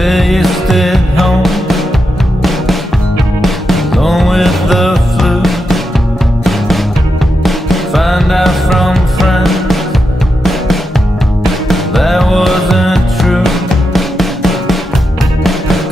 say home? With the flu. Find out from friends. That wasn't true.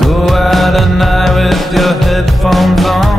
Go out at night with your headphones on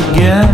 Again.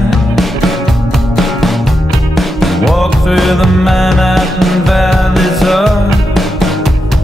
Walk through the Manhattan valleys of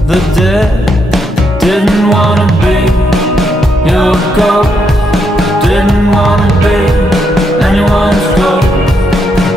the dead. Didn't wanna be anyone's.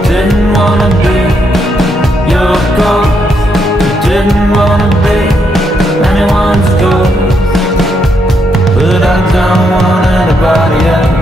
Didn't wanna be your. Didn't wanna be anyone's. But I don't want anybody else.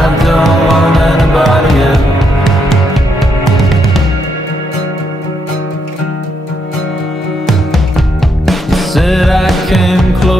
I don't want anybody else. Said I came close.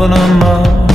For more than a month?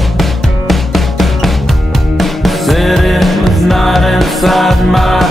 Said it was not inside my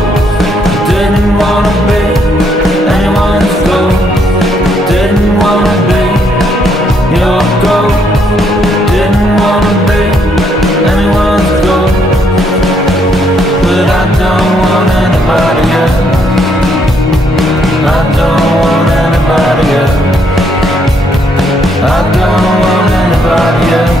I don't want anybody else.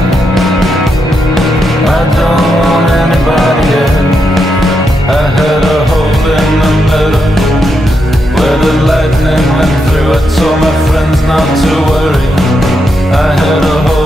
I don't want anybody else. I had a hole in the middle where the lightning went through. I told my friends not to worry. I had a hole